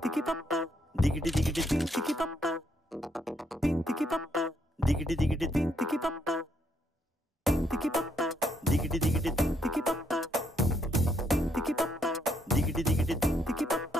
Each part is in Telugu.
తింతికి పప్ప దిగిటి దిగిటి తింతికి పప్ప తింతికి పప్ప దిగిటి దిగిటి తింతికి పప్ప తింతికి పప్ప దిగిటి దిగిటి తింతికి పప్ప తింతికి పప్ప దిగిటి దిగిటి తింతికి పప్ప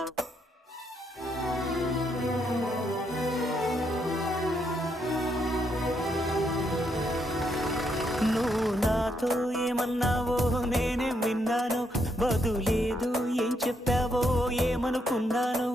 నువ్వు నాతో ఏమన్నావో నేనే విన్నాను. బదులేదు ఏం చెప్పావో ఏమనుకున్నాను.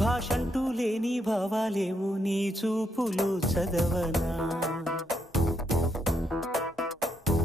భాషంటూ లేని భావాలేవు నీ చూపులు చదవనా?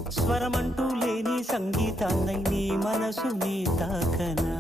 స్వరమంటూ లేని సంగీతాన్నై నీ మనసుని తాకనా?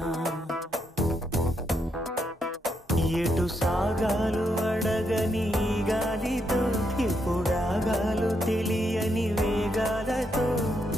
ఎటు సాగాలు అడగని గాలితో ఎప్పుడాగాలు తెలియని వేగాలతో?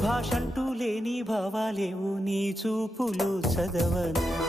భాషంటూ లేని భావాలేవు నీ చూపులు చదవనా?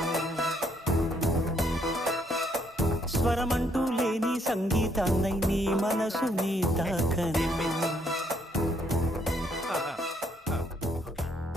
స్వరమంటూ లేని సంగీతాన్నై నీ మనసుని తాకనా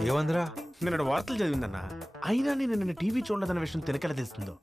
ఏమందిరా నిన్న వార్తలు చదివిందన్నా. అయినా నేను నిన్న టీవీ చూడలేదన్న విషయం తెలకెలా తెలుస్తుందో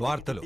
వార్తలు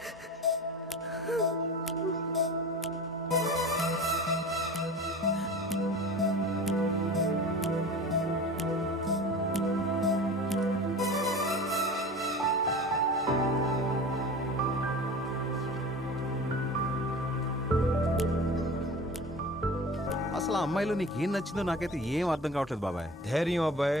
అసలు ఆ అమ్మాయిలో నీకు ఏం నచ్చిందో నాకైతే ఏం అర్థం కావట్లేదు బాబాయ్. ధైర్యం అబ్బాయి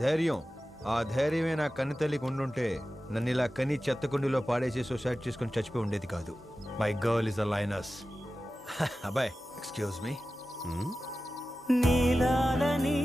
ధైర్యం. ఆ ధైర్యమే నా కన్ను తల్లికి ఉండుంటే నన్ను ఇలా కని చెత్తకుండిలో పాడేసి సొసైడ్ చేసుకుని చచ్చిపోయి ఉండేది కాదు. మై గర్ల్ ఇస్ అ లైనస్ అబ్బాయి ఎక్స్క్యూజ్ మీ నీలాలని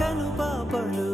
కనుపాపలు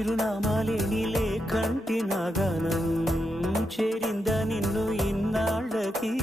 చిరునామాలేని లేకంటి నాగానం. చేరిందా నిన్ను ఇన్నాళ్ళకి.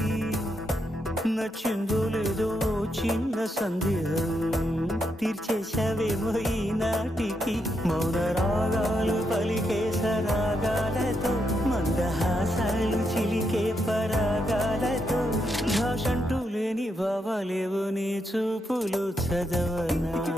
నచ్చిందో లేదో చిన్న సందేహం. తీర్చేశావేమో ఈనాటికి. మౌన రాగాలు పలికే సరాగాలతో మందహాసాలు చిలికే పరాగాలతో. భాషంటూ లేని భావాలేవు నీ చూపులు చదవనా?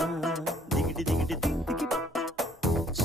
దిగిటి దిగిటి దిగిటి.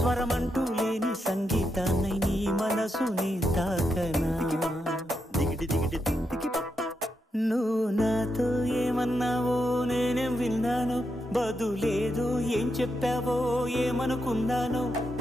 స్వరమంటూ లేని సంగీతాన్ని నీ మనసుని తాకనా. దిగిటి దిగిటి దిగిటి. నువ్వు నాతో ఏమన్నావో నేనేం విన్నాను. బదులేదు ఏం చెప్పావో ఏమనుకున్నాను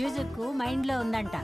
మ్యూజిక్ మైండ్లో ఉందంట.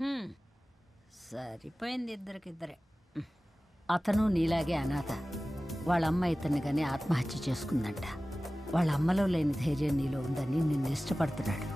హ్మ్. సరిపోయింది ఇద్దరికిద్దరే. అతను నీలాగే అనాథ. వాళ్ళమ్మ ఇతన్ని కానీ ఆత్మహత్య చేసుకుందంట. వాళ్ళ అమ్మలో లేని ధైర్యం నీలో ఉందని నిన్ను ఇష్టపడుతున్నాడు.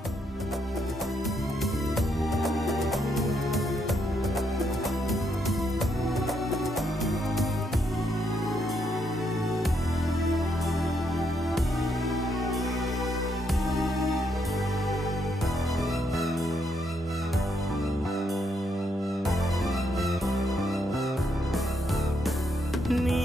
నీ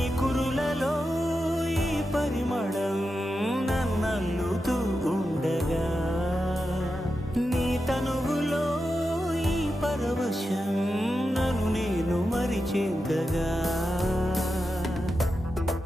చింతగా.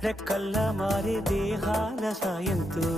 రెక్కల్లా మారే దేహాల సాయంతో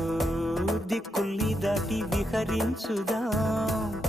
దిక్కుల్ని దాటి విహరించుదాం.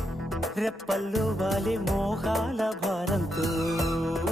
రెప్పల్లో వాలే మోహాల భారంతో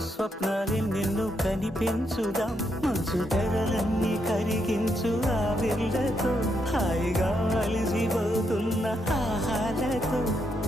స్వప్నాలే నిన్ను కనిపించుదాం. మంచు తెరలన్నీ కరిగించు ఆ వెళ్ళతో హాయిగా అలిసిపోతున్న ఆహాలతో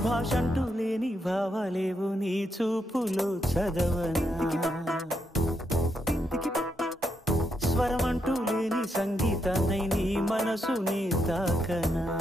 భాషంటూ లేని భావాలేవు నీ చూపులో చదవనా? స్వరమంటూ లేని సంగీతాన్నై నీ మనసుని తాకనా?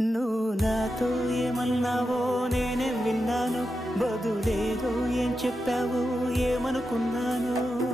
నువ్వు నాతో ఏమన్నావో నేనే విన్నాను. బదులేదో ఏం చెప్పావో ఏమనుకున్నాను.